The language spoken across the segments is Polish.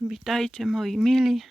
Witajcie moi mili.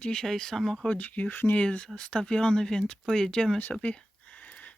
Dzisiaj samochodzik już nie jest zastawiony, więc pojedziemy sobie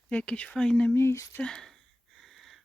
w jakieś fajne miejsce.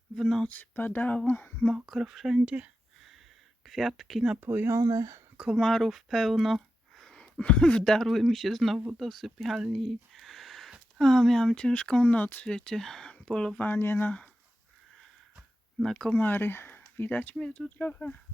W nocy padało, mokro wszędzie. Kwiatki napojone, komarów pełno. Wdarły mi się znowu do sypialni. A, miałam ciężką noc, wiecie. Polowanie na, na komary. Widać mnie tu trochę?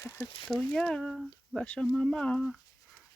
To ja, wasza mama.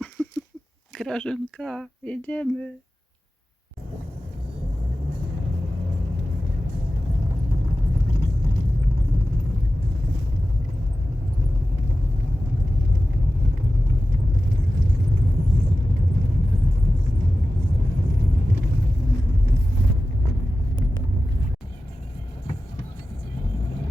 Grażynka, jedziemy.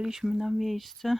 I dojechaliśmy na miejsce.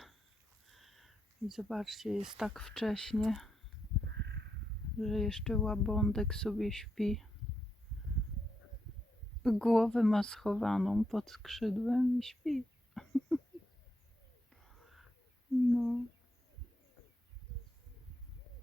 I zobaczcie, jest tak wcześnie, że jeszcze łabądek sobie śpi. Głowę ma schowaną pod skrzydłem i śpi. No.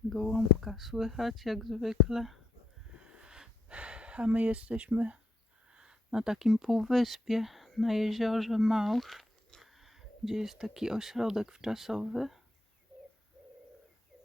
Gołąbka słychać jak zwykle. A my jesteśmy na takim półwyspie na jeziorze Małż, gdzie jest taki ośrodek wczasowy.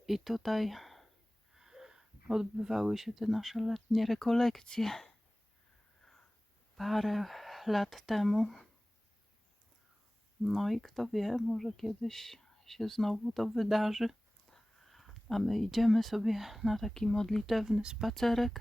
I tutaj odbywały się te nasze letnie rekolekcje parę lat temu. No i kto wie, może kiedyś się znowu to wydarzy. A my idziemy sobie na taki modlitewny spacerek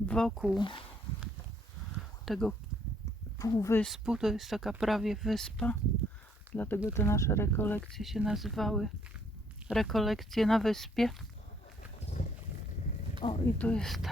wokół tego półwyspu. To jest taka prawie wyspa. Dlatego te nasze rekolekcje się nazywały rekolekcje na wyspie. O i tu jest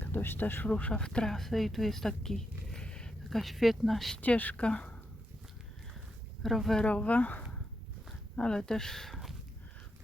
ktoś też rusza w trasę i tu jest taki taka świetna ścieżka rowerowa, ale też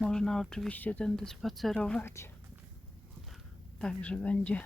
można oczywiście tędy spacerować. Także będzie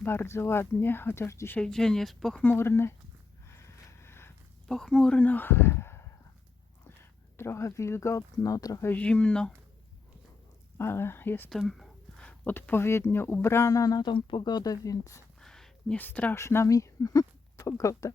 bardzo ładnie, chociaż dzisiaj dzień jest pochmurny. Pochmurno. Trochę wilgotno, trochę zimno, ale jestem odpowiednio ubrana na tą pogodę, więc nie straszna mi pogoda.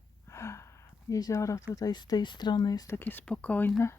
Jezioro tutaj z tej strony jest takie spokojne.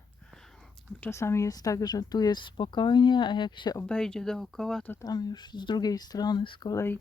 Czasami jest tak, że tu jest spokojnie, a jak się obejdzie dookoła, to tam już z drugiej strony z kolei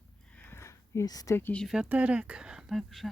jest jakiś wiaterek, także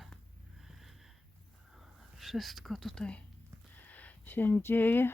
wszystko tutaj się dzieje.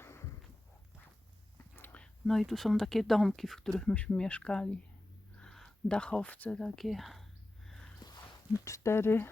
No i tu są takie domki, w których myśmy mieszkali. Dachowce takie. Cztery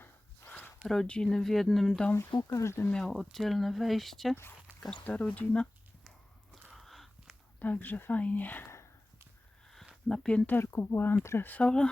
rodziny w jednym domku. Każdy miał oddzielne wejście. Każda rodzina. Także fajnie. Na pięterku była antresola.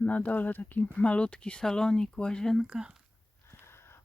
Na dole taki malutki salonik, łazienka.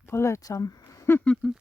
Polecam.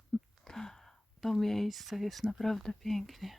To miejsce jest naprawdę pięknie.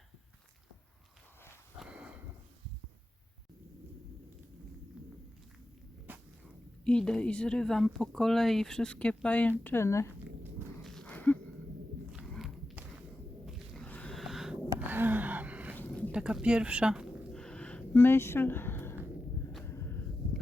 Idę i zrywam po kolei wszystkie pajęczyny. Taka pierwsza myśl,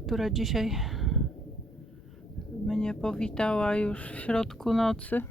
która dzisiaj mnie powitała już w środku nocy.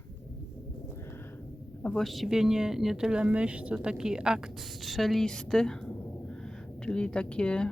A właściwie nie, nie tyle myśl, co taki akt strzelisty, czyli takie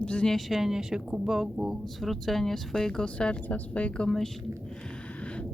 wzniesienie się ku Bogu, zwrócenie swojego serca, swojego myśli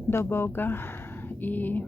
do Boga. I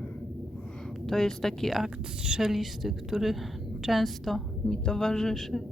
to jest taki akt strzelisty, który często mi towarzyszy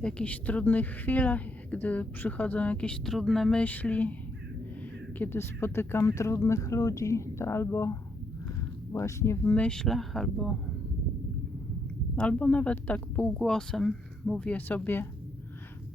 w jakichś trudnych chwilach, gdy przychodzą jakieś trudne myśli, kiedy spotykam trudnych ludzi, to albo właśnie w myślach, albo, albo nawet tak półgłosem mówię sobie,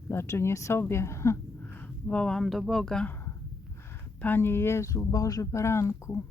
znaczy nie sobie, wołam do Boga, Panie Jezu, Boży Baranku.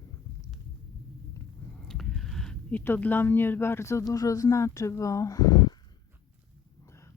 I to dla mnie bardzo dużo znaczy, bo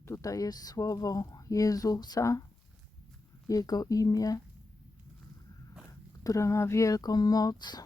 tutaj jest słowo Jezusa, Jego imię, które ma wielką moc,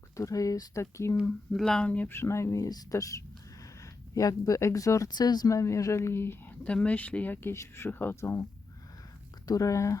które jest takim, dla mnie przynajmniej jest też jakby egzorcyzmem, jeżeli te myśli jakieś przychodzą, które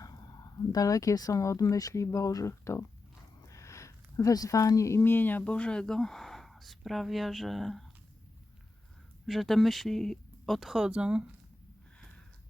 dalekie są od myśli Bożych, to wezwanie imienia Bożego sprawia, że, że te myśli odchodzą.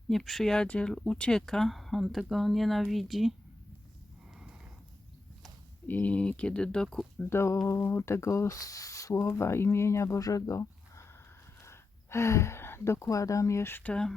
Nieprzyjaciel ucieka, on tego nienawidzi. I kiedy do, do tego słowa imienia Bożego eh, dokładam jeszcze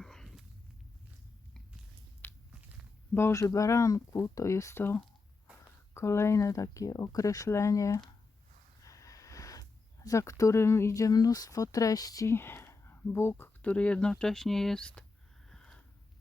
Boży Baranku, to jest to kolejne takie określenie, za którym idzie mnóstwo treści. Bóg, który jednocześnie jest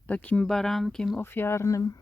takim barankiem ofiarnym,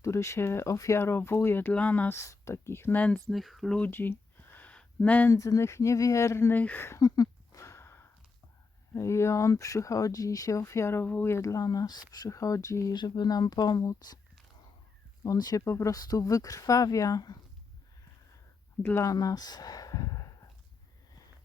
który się ofiarowuje dla nas, takich nędznych ludzi, nędznych, niewiernych. I On przychodzi i się ofiarowuje dla nas, przychodzi, żeby nam pomóc. On się po prostu wykrwawia dla nas.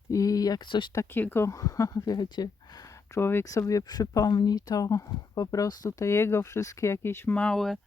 I jak coś takiego, wiecie, człowiek sobie przypomni, to po prostu te jego wszystkie jakieś małe,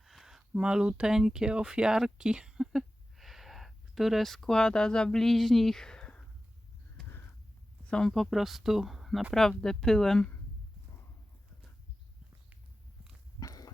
maluteńkie ofiarki, które składa za bliźnich, są po prostu naprawdę pyłem.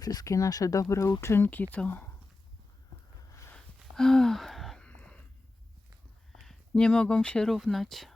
Wszystkie nasze dobre uczynki to ach, nie mogą się równać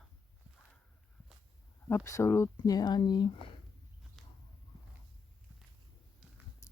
absolutnie ani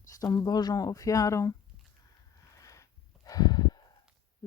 z tą Bożą ofiarą,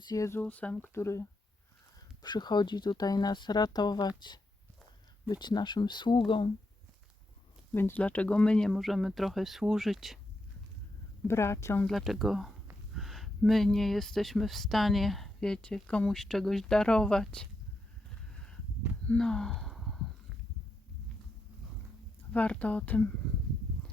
z Jezusem, który przychodzi tutaj nas ratować, być naszym sługą. Więc dlaczego my nie możemy trochę służyć braciom? Dlaczego my nie jesteśmy w stanie, wiecie, komuś czegoś darować? No, warto o tym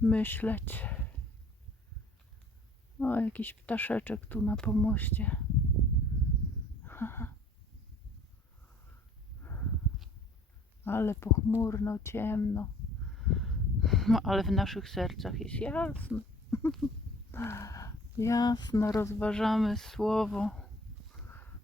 myśleć. O, jakiś ptaszeczek tu na pomoście. Ale pochmurno, ciemno. No, ale w naszych sercach jest jasno. Jasno rozważamy słowo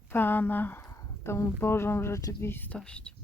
Pana, tą Bożą rzeczywistość.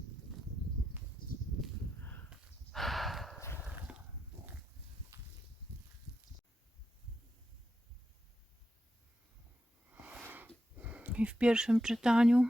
I w pierwszym czytaniu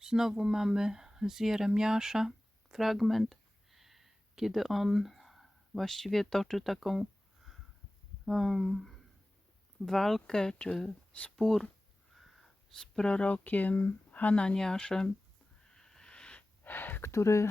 znowu mamy z Jeremiasza fragment, kiedy on właściwie toczy taką um, walkę czy spór z prorokiem Hananiaszem, który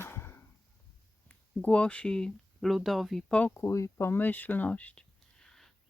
głosi ludowi pokój, pomyślność.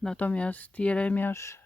Natomiast Jeremiasz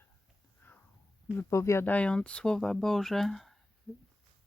wypowiadając słowa Boże,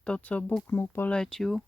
to co Bóg mu polecił,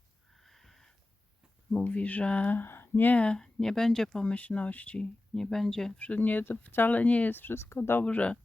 mówi, że nie, nie będzie pomyślności, nie będzie, nie, to wcale nie jest wszystko dobrze,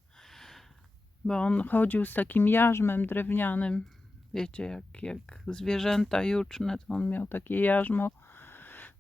bo on chodził z takim jarzmem drewnianym, wiecie, jak, jak zwierzęta juczne, to on miał takie jarzmo,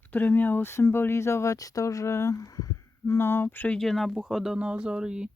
które miało symbolizować to, że no, przyjdzie Nabuchodonozor i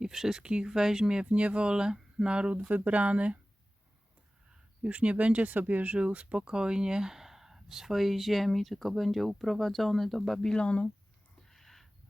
i wszystkich weźmie w niewolę. Naród wybrany. Już nie będzie sobie żył spokojnie w swojej ziemi, tylko będzie uprowadzony do Babilonu.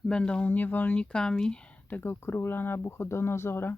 Będą niewolnikami tego króla Nabuchodonozora.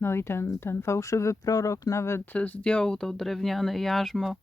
No i ten, ten fałszywy prorok nawet zdjął to drewniane jarzmo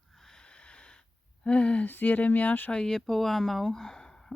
z Jeremiasza i je połamał.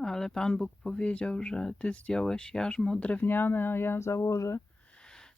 Ale Pan Bóg powiedział, że ty zdjąłeś jarzmo drewniane, a ja założę,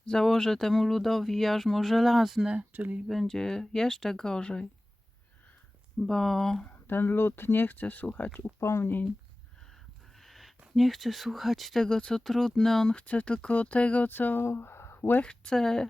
założę temu ludowi jarzmo żelazne, czyli będzie jeszcze gorzej. Bo ten lud nie chce słuchać upomnień. Nie chce słuchać tego, co trudne, on chce tylko tego, co łechce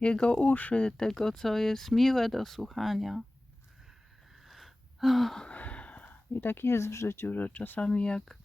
jego uszy, tego, co jest miłe do słuchania. Och, I tak jest w życiu, że czasami jak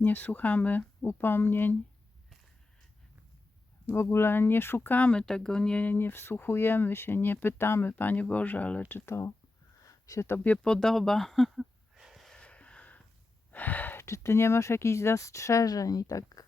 nie słuchamy upomnień, w ogóle nie szukamy tego, nie, nie wsłuchujemy się, nie pytamy, Panie Boże, ale czy to się Tobie podoba? czy Ty nie masz jakichś zastrzeżeń? I tak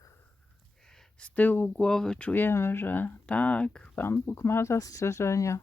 z tyłu głowy czujemy, że tak, Pan Bóg ma zastrzeżenia.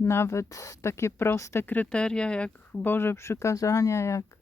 Nawet takie proste kryteria jak Boże przykazania, jak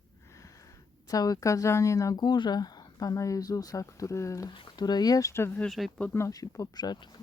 całe kazanie na górze Pana Jezusa, który, które jeszcze wyżej podnosi poprzeczkę.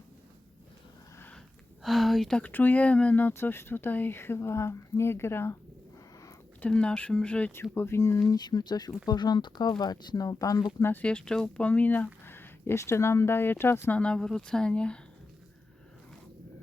O, I tak czujemy, no coś tutaj chyba nie gra w tym naszym życiu. Powinniśmy coś uporządkować. No, Pan Bóg nas jeszcze upomina, jeszcze nam daje czas na nawrócenie.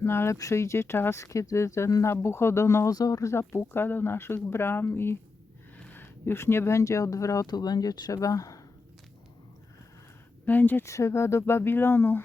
No ale przyjdzie czas, kiedy ten Nabuchodonozor zapuka do naszych bram i już nie będzie odwrotu, będzie trzeba będzie trzeba do Babilonu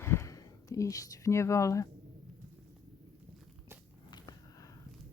iść w niewolę.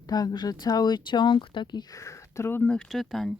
Także cały ciąg takich trudnych czytań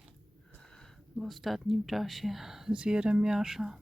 w ostatnim czasie z Jeremiasza.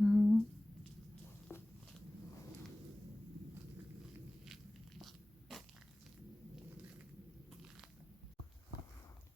Mm.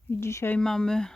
I dzisiaj mamy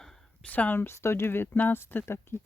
psalm 119, taki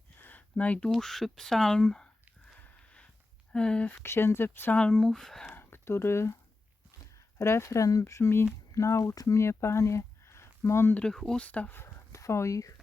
najdłuższy psalm e, w Księdze Psalmów, który refren brzmi: Naucz mnie, Panie, mądrych ustaw Twoich.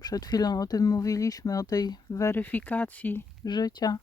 Przed chwilą o tym mówiliśmy, o tej weryfikacji życia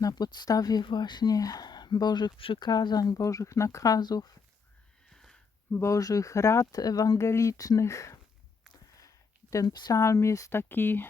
na podstawie właśnie Bożych przykazań, Bożych nakazów, Bożych rad ewangelicznych. Ten psalm jest taki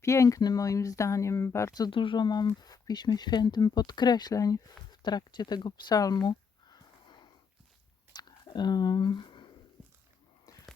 piękny moim zdaniem. Bardzo dużo mam w Piśmie Świętym podkreśleń w trakcie tego psalmu.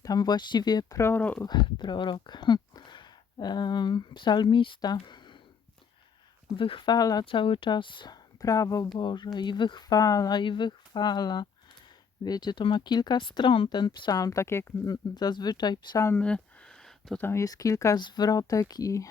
Tam właściwie prorok, prorok psalmista wychwala cały czas prawo Boże i wychwala, i wychwala. Wiecie, to ma kilka stron ten psalm, tak jak zazwyczaj psalmy, to tam jest kilka zwrotek i,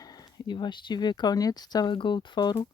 i właściwie koniec całego utworu.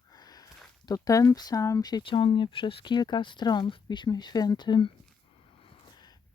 To ten psalm się ciągnie przez kilka stron w Piśmie Świętym.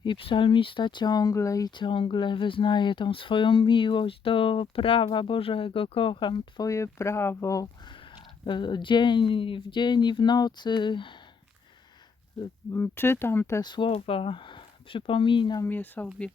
I psalmista ciągle i ciągle wyznaje tą swoją miłość do prawa Bożego. Kocham Twoje prawo. E, Dzień w dzień i w nocy czytam te słowa, przypominam je sobie,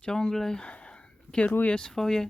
ciągle kieruję swoje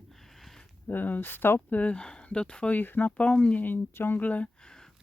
e, stopy do Twoich napomnień, ciągle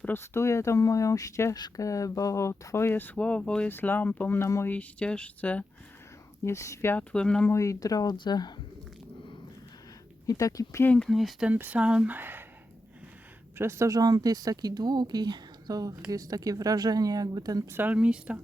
prostuję tą moją ścieżkę, bo Twoje słowo jest lampą na mojej ścieżce, jest światłem na mojej drodze. I taki piękny jest ten psalm, przez to, że on jest taki długi, to jest takie wrażenie, jakby ten psalmista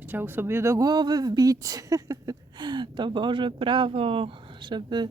chciał sobie do głowy wbić to Boże prawo, żeby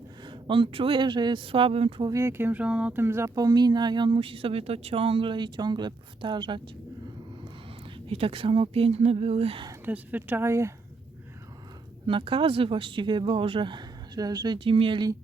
on czuje, że jest słabym człowiekiem, że on o tym zapomina i on musi sobie to ciągle i ciągle powtarzać. I tak samo piękne były te zwyczaje, nakazy właściwie Boże, że Żydzi mieli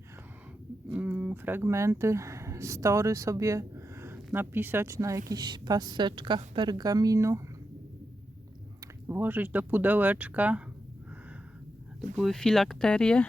mm, fragmenty, story sobie napisać na jakichś paseczkach pergaminu, włożyć do pudełeczka. To były filakterie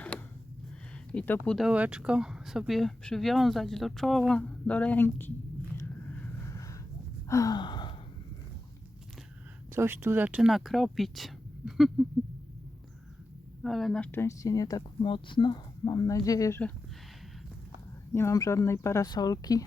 i to pudełeczko sobie przywiązać do czoła, do ręki. Coś tu zaczyna kropić. Ale na szczęście nie tak mocno. Mam nadzieję, że nie mam żadnej parasolki,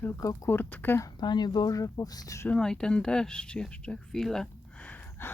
tylko kurtkę. Panie Boże, powstrzymaj ten deszcz jeszcze chwilę.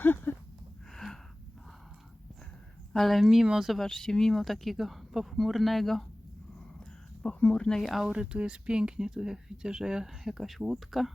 Ale mimo, zobaczcie, mimo takiego pochmurnego, pochmurnej aury, tu jest pięknie. Tu jak widzę, że jakaś łódka.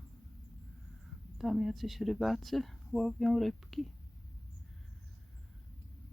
Tam jacyś rybacy łowią rybki.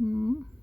Mm.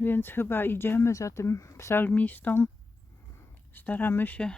Więc chyba idziemy za tym psalmistą. Staramy się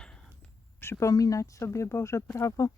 przypominać sobie Boże prawo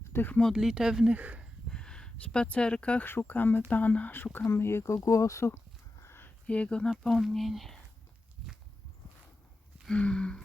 w tych modlitewnych spacerkach. Szukamy Pana, szukamy Jego głosu, Jego napomnień. Hmm.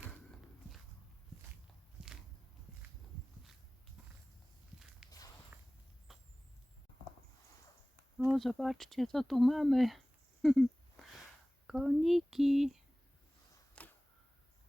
O, zobaczcie, co tu mamy. Koniki.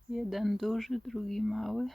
Jeden duży, drugi mały.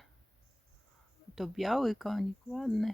To biały konik, ładny.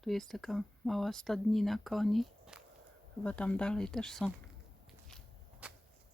Tu jest taka mała stadnina koni. Chyba tam dalej też są.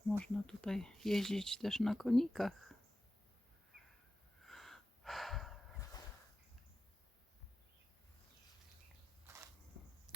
Można tutaj jeździć też na konikach.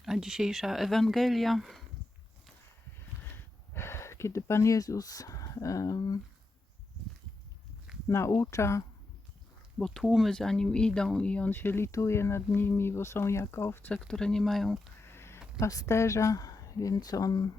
A dzisiejsza Ewangelia, kiedy Pan Jezus em, naucza, bo tłumy za Nim idą i On się lituje nad nimi, bo są jak owce, które nie mają pasterza, więc On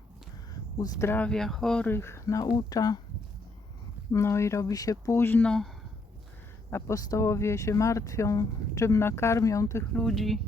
uzdrawia chorych, naucza. No i robi się późno. Apostołowie się martwią, czym nakarmią tych ludzi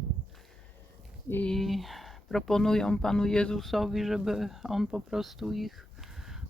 i proponują Panu Jezusowi, żeby On po prostu ich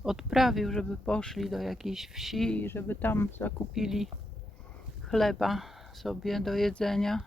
odprawił, żeby poszli do jakiejś wsi i żeby tam zakupili chleba sobie do jedzenia.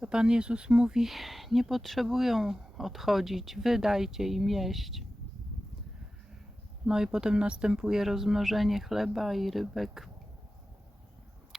To Pan Jezus mówi, nie potrzebują odchodzić, wydajcie im jeść. No i potem następuje rozmnożenie chleba i rybek.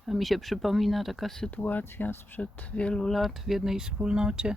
A mi się przypomina taka sytuacja sprzed wielu lat w jednej wspólnocie,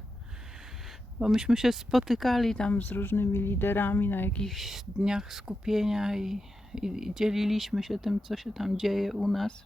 bo myśmy się spotykali tam z różnymi liderami na jakichś dniach skupienia i, i, dzieliliśmy się tym, co się tam dzieje u nas.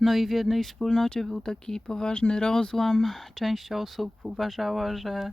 No i w jednej wspólnocie był taki poważny rozłam. Część osób uważała, że,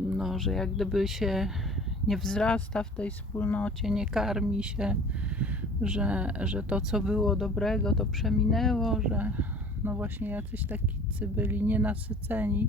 no, że jak gdyby się nie wzrasta w tej wspólnocie, nie karmi się, że, że to, co było dobrego, to przeminęło, że no właśnie jacyś takicy byli nienasyceni.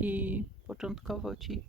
I początkowo ci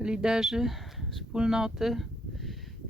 liderzy wspólnoty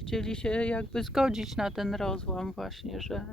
chcieli się jakby zgodzić na ten rozłam właśnie, że,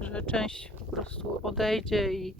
że część po prostu odejdzie i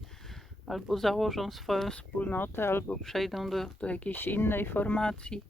albo założą swoją wspólnotę, albo przejdą do, do jakiejś innej formacji.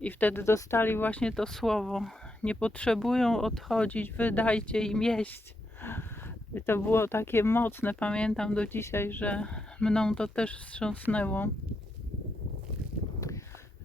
I wtedy dostali właśnie to słowo. Nie potrzebują odchodzić, wydajcie im jeść. I to było takie mocne, pamiętam do dzisiaj, że mną to też wstrząsnęło.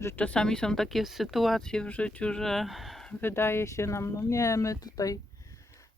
Że czasami są takie sytuacje w życiu, że wydaje się nam, no nie, my tutaj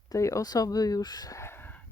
tej osoby już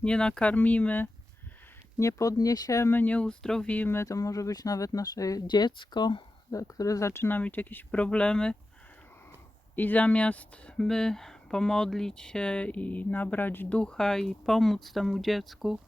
nie nakarmimy, nie podniesiemy, nie uzdrowimy. To może być nawet nasze dziecko, które zaczyna mieć jakieś problemy. I zamiast my pomodlić się i nabrać ducha i pomóc temu dziecku,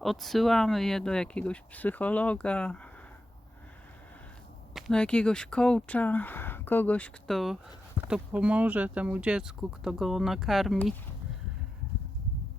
odsyłamy je do jakiegoś psychologa, do jakiegoś coacha, kogoś, kto, kto pomoże temu dziecku, kto go nakarmi.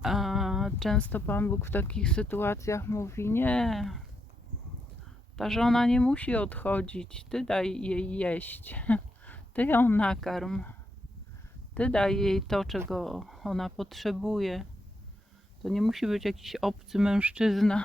A często Pan Bóg w takich sytuacjach mówi: Nie, ta żona nie musi odchodzić, ty daj jej jeść, ty ją nakarm, ty daj jej to, czego ona potrzebuje. To nie musi być jakiś obcy mężczyzna,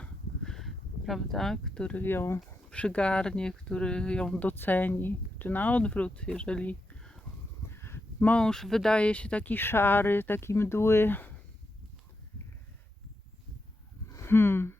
prawda, który ją przygarnie, który ją doceni, czy na odwrót, jeżeli mąż wydaje się taki szary, taki mdły. Hmm.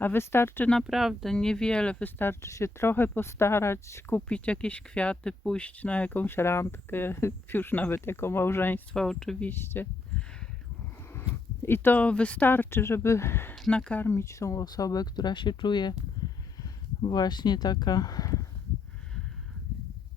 A wystarczy naprawdę niewiele, wystarczy się trochę postarać, kupić jakieś kwiaty, pójść na jakąś randkę, już nawet jako małżeństwo oczywiście. I to wystarczy, żeby nakarmić tą osobę, która się czuje właśnie taka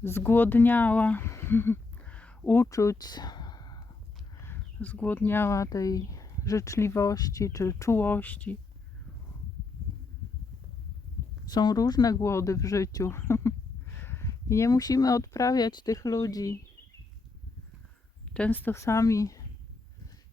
zgłodniała uczuć, zgłodniała tej życzliwości czy czułości. Są różne głody w życiu. I nie musimy odprawiać tych ludzi. Często sami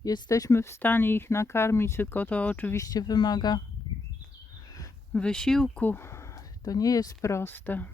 jesteśmy w stanie ich nakarmić, tylko to oczywiście wymaga wysiłku. To nie jest proste.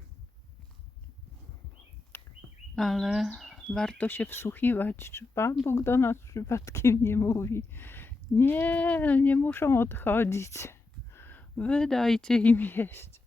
Ale warto się wsłuchiwać, czy Pan Bóg do nas przypadkiem nie mówi. Nie, nie muszą odchodzić. Wydajcie im jeść.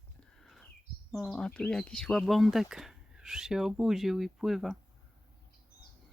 O, a tu jakiś łabądek już się obudził i pływa.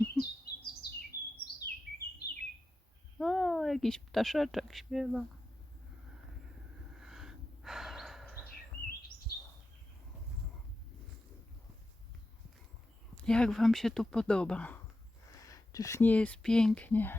O, jakiś ptaszeczek śpiewa. Jak Wam się tu podoba? Czyż nie jest pięknie?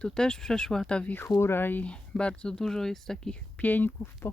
Tu też przeszła ta wichura i bardzo dużo jest takich pieńków po,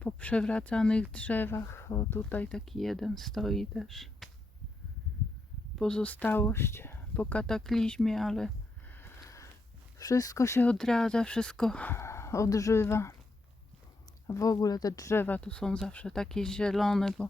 po przewracanych drzewach. O, tutaj taki jeden stoi też. Pozostałość po kataklizmie, ale wszystko się odradza, wszystko odżywa. W ogóle te drzewa tu są zawsze takie zielone, bo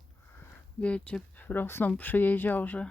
wiecie, rosną przy jeziorze.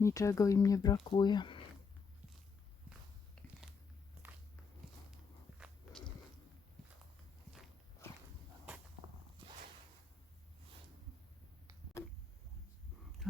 Niczego im nie brakuje.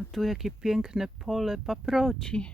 A tu jakie piękne pole paproci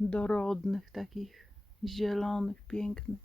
dorodnych, takich zielonych, pięknych.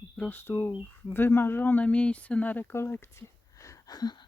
Po prostu wymarzone miejsce na rekolekcję.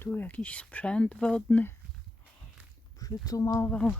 Tu jakiś sprzęt wodny przycumował.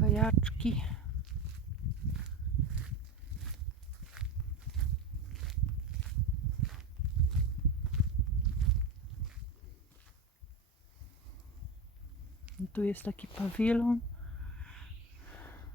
Kajaczki. Tu jest taki pawilon.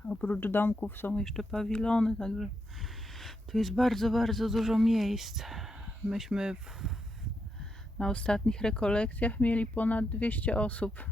Oprócz domków są jeszcze pawilony, także tu jest bardzo, bardzo dużo miejsc. Myśmy w, na ostatnich rekolekcjach mieli ponad 200 osób.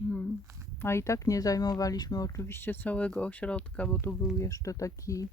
Mm. A i tak nie zajmowaliśmy oczywiście całego ośrodka, bo tu był jeszcze taki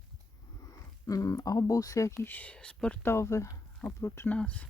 mm, obóz jakiś sportowy oprócz nas.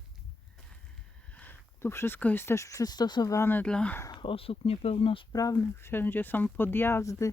Tu wszystko jest też przystosowane dla osób niepełnosprawnych. Wszędzie są podjazdy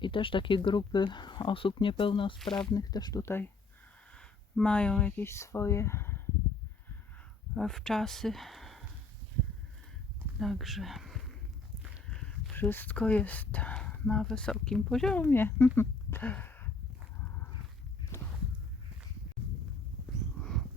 i też takie grupy osób niepełnosprawnych też tutaj mają jakieś swoje e, wczasy. Także wszystko jest na wysokim poziomie.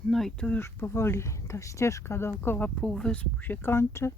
No i tu już powoli ta ścieżka dookoła półwyspu się kończy.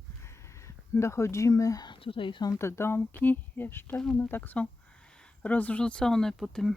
Dochodzimy, tutaj są te domki jeszcze, one tak są rozrzucone po tym,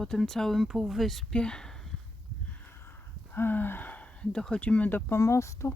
po tym całym półwyspie. Dochodzimy do pomostu.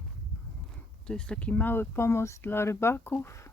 Tu jest taki mały pomost dla rybaków.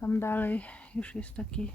Tam dalej już jest taki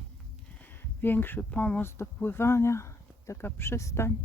większy pomost do pływania, taka przystań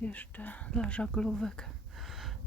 jeszcze dla żaglówek.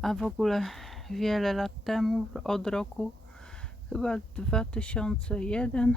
A w ogóle wiele lat temu, od roku chyba 2001,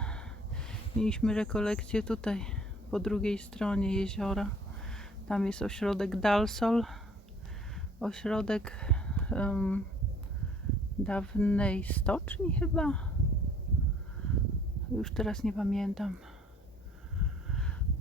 mieliśmy rekolekcję tutaj po drugiej stronie jeziora. Tam jest ośrodek Dalsol, ośrodek em, dawnej stoczni chyba. Już teraz nie pamiętam.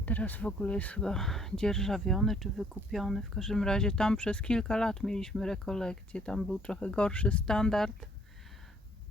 Teraz w ogóle jest chyba dzierżawiony czy wykupiony. W każdym razie tam przez kilka lat mieliśmy rekolekcję. Tam był trochę gorszy standard.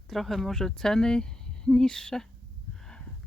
Trochę może ceny niższe.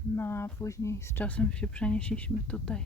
No a później z czasem się przenieśliśmy tutaj.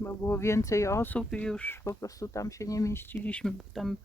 Bo było więcej osób i już po prostu tam się nie mieściliśmy, bo tam,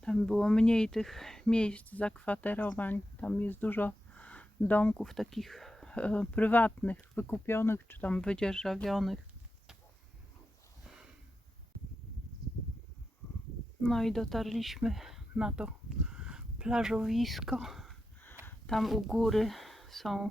tam było mniej tych miejsc zakwaterowań. Tam jest dużo domków takich e, prywatnych, wykupionych czy tam wydzierżawionych. No i dotarliśmy na to plażowisko. Tam u góry są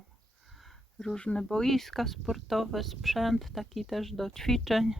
różne boiska sportowe, sprzęt taki też do ćwiczeń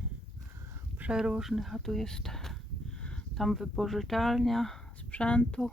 przeróżnych, a tu jest tam wypożyczalnia sprzętu,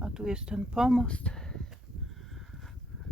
a tu jest ten pomost,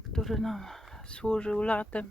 który nam służył latem.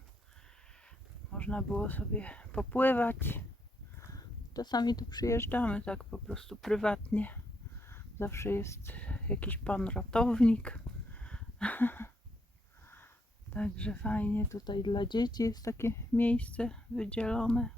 Można było sobie popływać. Czasami tu przyjeżdżamy tak po prostu prywatnie. Zawsze jest jakiś pan ratownik. Także fajnie tutaj dla dzieci jest takie miejsce wydzielone.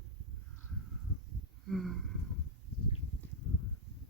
Mm.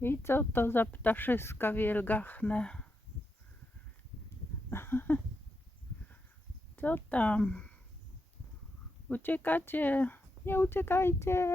I co to za ptaszyska wielgachne? Co tam? Uciekacie? Nie uciekajcie!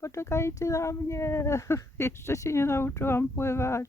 Poczekajcie na mnie! Jeszcze się nie nauczyłam pływać.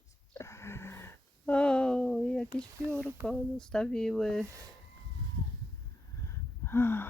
O, jakieś piórko zostawiły. No.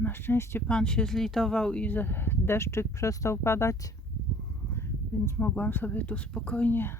Na szczęście pan się zlitował i deszczyk przestał padać, więc mogłam sobie tu spokojnie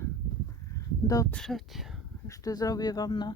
dotrzeć. Jeszcze zrobię wam na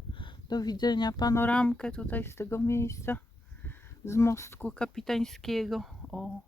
do widzenia panoramkę tutaj z tego miejsca z mostku kapitańskiego. O.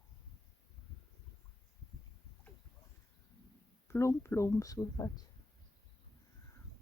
Plum plum słychać.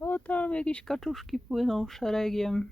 O, tam jakieś kaczuszki płyną szeregiem.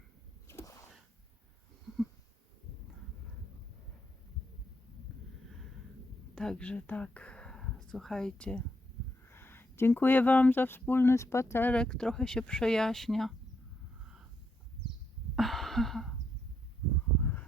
Także tak, słuchajcie. Dziękuję Wam za wspólny spacerek. Trochę się przejaśnia.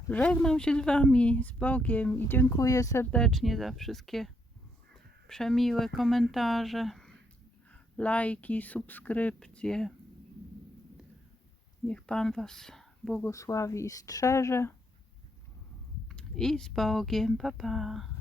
Żegnam się z Wami, z Bogiem i dziękuję serdecznie za wszystkie przemiłe komentarze lajki, subskrypcje. Niech Pan Was błogosławi i strzeże. I z Bogiem, papa. Pa.